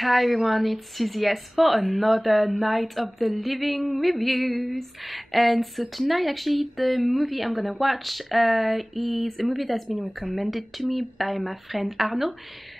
Hi everyone, it's Suzy S for another night of the living reviews. And so tonight actually the movie I'm gonna watch uh, is a movie that's been recommended to me by my friend Arno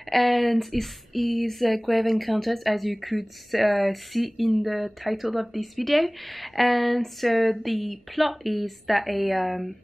and is uh, Grave Encounters as you could uh, see in the title of this video. And so the plot is that a um,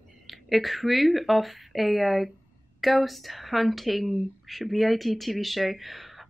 a crew of a uh, ghost hunting reality TV show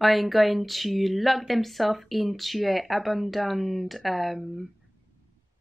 are going to lock themselves into an abandoned um,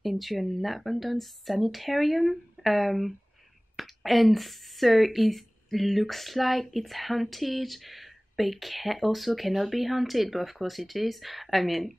into an abandoned sanitarium. Um, and so it looks like it's haunted but it can also cannot be haunted but of course it is. I mean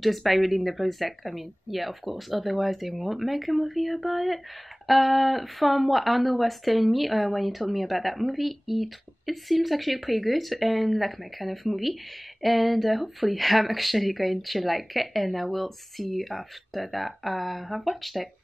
just by reading the like i mean yeah of course otherwise they won't make a movie about it uh, from what Arno was telling me uh, when he told me about that movie, it it seems actually pretty good and like my kind of movie, and uh, hopefully I'm actually going to like it, and I will see you after that uh, I've watched it.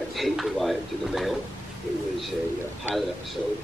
A tape arrived to the mail. It was a, a pilot episode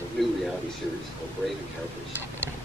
of a new reality series called Grave Encounters,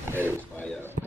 and it was by uh,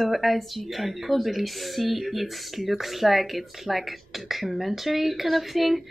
so as you can probably see, it looks like it's like a documentary kind of thing.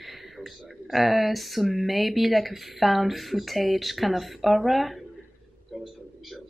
Uh, so maybe like a found footage kind of horror.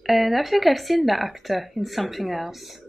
And I think I've seen that actor in something else.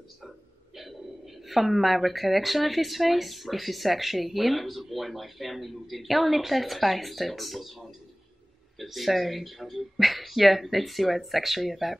From my recollection of his face, if it's actually him, he only plays bastards. So, yeah, let's see what it's actually about.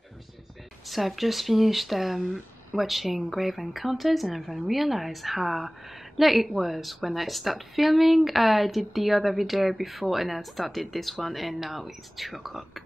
So I've just finished um, watching Grave Encounters and then realized how late it was when I started filming. I did the other video before and I started this one and now it's 2 o'clock.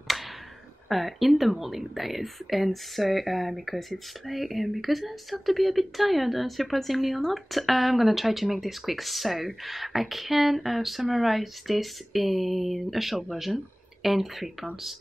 Uh, in the morning that is and so uh, because it's late and because I start to be a bit tired uh, surprisingly or not I'm gonna try to make this quick so I can uh, summarize this in a short version in three points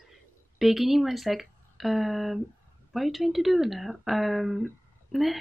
beginning was like um, what are you trying to do now? Um, meh.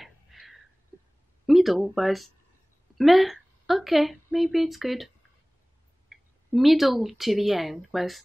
Middle was meh. Okay, maybe it's good. Middle to the end was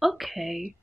okay.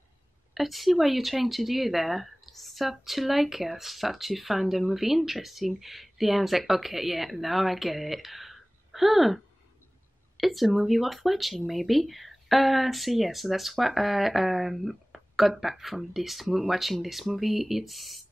I see what you're trying to do there. Start to like it, start to find the movie interesting. The end was like, okay, yeah, now I get it. Huh. It's a movie worth watching, maybe. Uh, so yeah, so that's what I um got back from this watching this movie. It's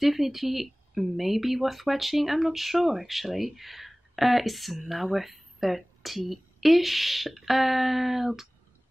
definitely maybe worth watching. I'm not sure actually. Uh, it's an hour thirty-ish. Uh,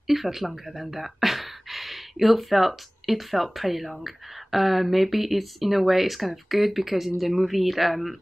it felt longer than that. it felt it felt pretty long. Uh, maybe it's in a way it's kind of good because in the movie, um,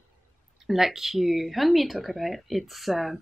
like you heard me talk about, it's um,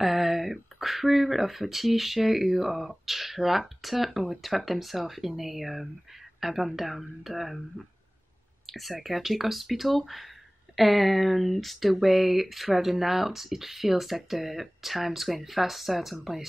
a crew of a TV show who are trapped or trap themselves in a um, abandoned um, psychiatric hospital. And the way throughout the night it feels like the time's going faster. At some point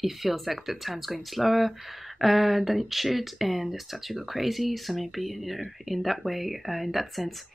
it feels like the time's going slower uh, than it should and they start to go crazy. So maybe you know in that way uh, in that sense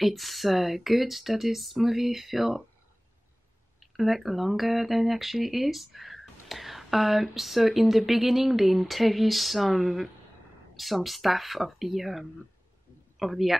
it's uh, good that this movie feel like longer than actually is. Um, so in the beginning, they interview some some staff of the um, of the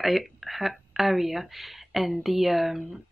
area and the um,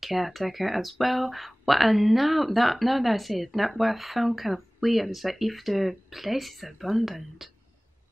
caretaker as well. What I now that now that I say it, now what I found kind of weird is that if the place is abandoned,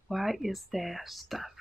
why is there stuff?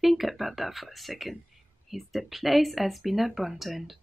Think about that for a second. If the place has been abandoned,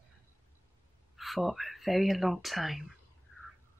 for a very long time.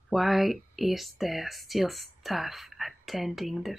Why is there still staff attending the,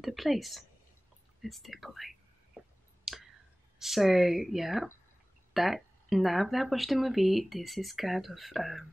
the place? Let's stay polite. So yeah, that now that I watched the movie, this is kind of um,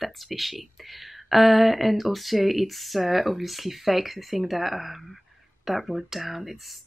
that's fishy. Uh, and also, it's uh, obviously fake. The thing that um, that wrote down, it's,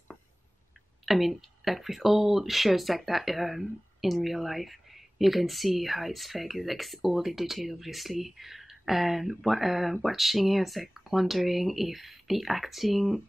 I mean, like with all shows like that um, in real life, you can see how it's fake. It's like all the detail, obviously. And uh, watching it, I was like wondering if the acting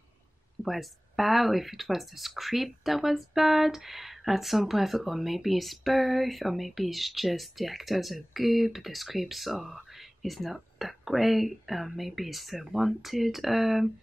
was bad or if it was the script that was bad. At some point, I thought, oh, maybe it's both, or maybe it's just the actors are good, but the scripts are is not that great. Um, maybe it's a wanted um,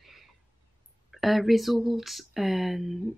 uh, result, and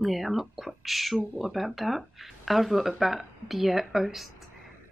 yeah, I'm not quite sure about that. I wrote about the uh, host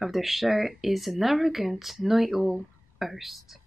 of the show is an arrogant, know-it-all host.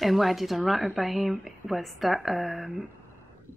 And what I didn't write about him was that um,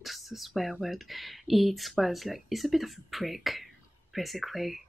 just a swear word. It was like he's a bit of a prick, basically.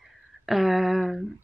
Um,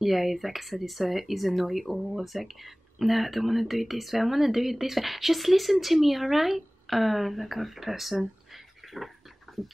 yeah, he's like I said, he's a he's a know-it-all. It's like, no, I don't want to do it this way. I want to do it this way. Just listen to me, all right? Uh, that kind of person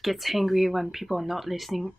gets angry when people are not listening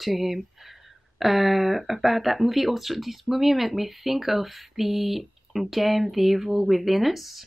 to him. Uh, about that movie, also this movie made me think of the game The Evil Within Us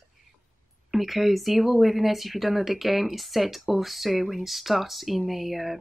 because The Evil Within Us, if you don't know the game, is set also when it starts in a uh,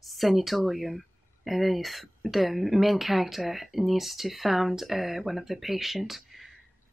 sanatorium, and then the main character needs to find uh, one of the patients,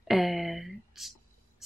and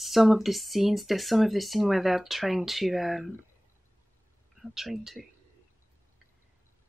some of the scenes, there's some of the scene where they're trying to, um, not trying to.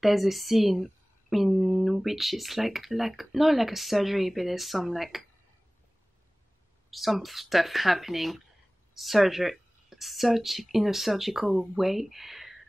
There's a scene in which it's like like not like a surgery, but there's some like some stuff happening, surgery, surg in a surgical way,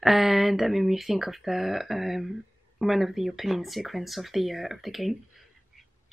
and that made me think of the um, one of the opening sequence of the uh, of the game,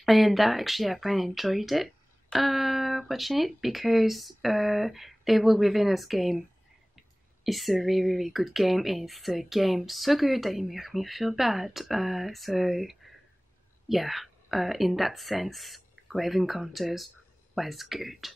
and that actually I quite enjoyed it uh, watching it because uh, the Evil Within Us game It's a really really good game it's a game so good that it makes me feel bad. Uh, so yeah, uh, in that sense, Grave Encounters was good.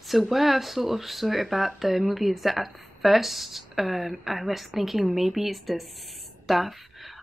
So what I thought also about the movie is that at first um, I was thinking maybe it's the staff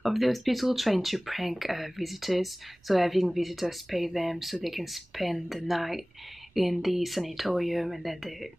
of the hospital trying to prank uh, visitors, so having visitors pay them so they can spend the night in the sanatorium and then they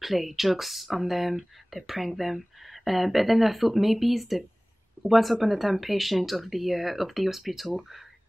play jokes on them, they prank them. Uh, but then I thought maybe it's the once upon a time patient of the uh, of the hospital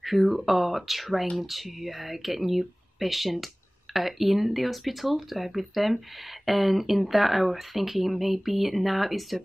who are trying to uh, get new patient uh, in the hospital uh, with them, and in that I was thinking maybe now is the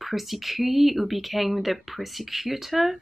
prosecutee who became the prosecutor.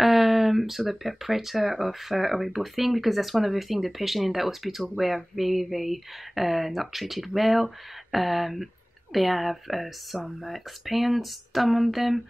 Um, so the perpetrator of uh, horrible thing because that's one of the things the patient in that hospital were very very uh, not treated well um, they have uh, some experience done on them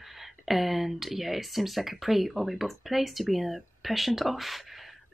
and yeah it seems like a pretty horrible place to be a patient of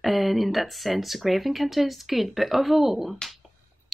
and in that sense grave encounter is good but overall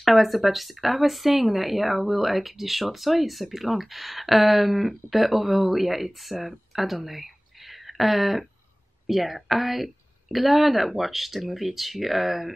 I was about to, I was saying that yeah I will I keep this short. Sorry it's a bit long. Um, but overall yeah it's uh, I don't know. Uh, yeah I glad I watched the movie to uh,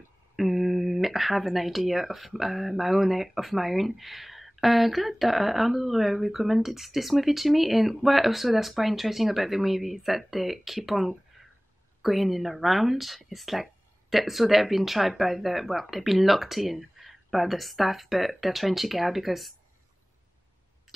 have an idea of uh, my own of my own. Uh, glad that uh, Arnold recommended this movie to me. And what also that's quite interesting about the movie is that they keep on going in around. It's like so they've been tried by the well they've been locked in by the staff, but they're trying to get out because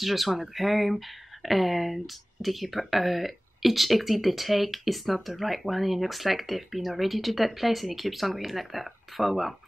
they just want to go home and they keep uh, each exit they take is not the right one and it looks like they've been already to that place and it keeps on going like that for a while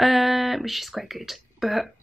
uh, which is quite good. But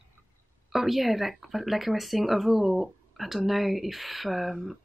oh yeah like like I was saying overall I don't know if um,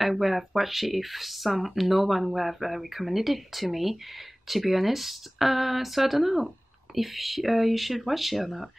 I would have watched it if some no one would have uh, recommended it to me to be honest. Uh, so I don't know if uh, you should watch it or not.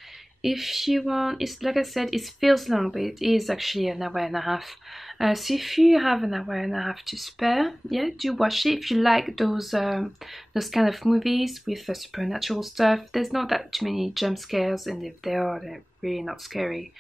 If you want, it's like I said, it feels long, but it is actually an hour and a half. Uh, so if you have an hour and a half to spare, yeah, do watch it. If you like those um, those kind of movies with uh, supernatural stuff, there's not that too many jump scares, and if there are, they're really not scary.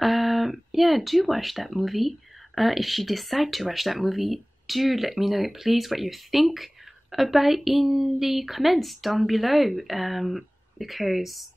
Um, yeah, do watch that movie. Uh, if you decide to watch that movie, do let me know, please, what you think about in the comments down below um, because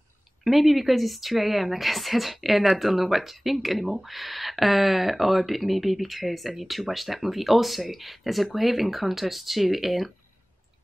maybe because it's 2 a.m. like I said and I don't know what to think anymore uh, or maybe because I need to watch that movie also there's a Grave Encounters 2 and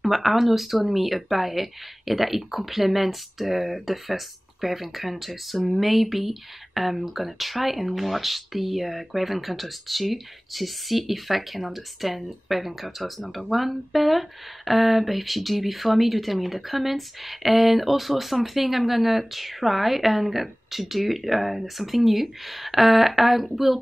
what Arnold told me about it is that it complements the the first Grave Encounters. So maybe I'm gonna try and watch the uh, Grave Encounters 2 to see if I can understand Grave Encounters number 1 better. Uh, but if you do before me, do tell me in the comments. And also something I'm gonna try and to do uh, something new. Uh, I will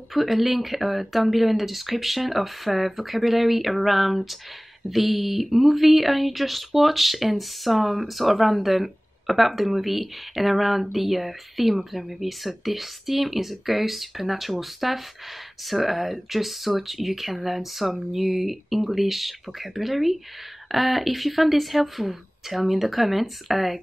put a link uh, down below in the description of uh, vocabulary around the movie I just watched and some so around the about the movie and around the uh, theme of the movie. So this theme is a ghost supernatural stuff. So uh, just so you can learn some new English vocabulary. Uh, if you found this helpful, tell me in the comments. Uh,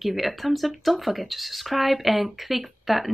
give it a thumbs up. Don't forget to subscribe and click that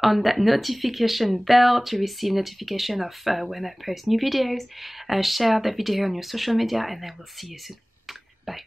on that notification bell to receive notification of uh, when I post new videos. Uh, share the video on your social media and I will see you soon. Bye.